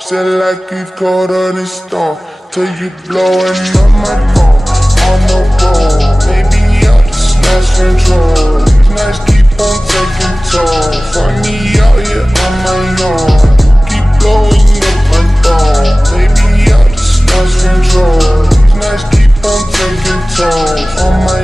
Said like you've caught on a storm. Till you blowing up my phone On the road. Maybe I just lost control These nights keep on taking toll. Find me out here on my own. Keep blowing up my phone Maybe I just lost control These nights keep on taking toll. On my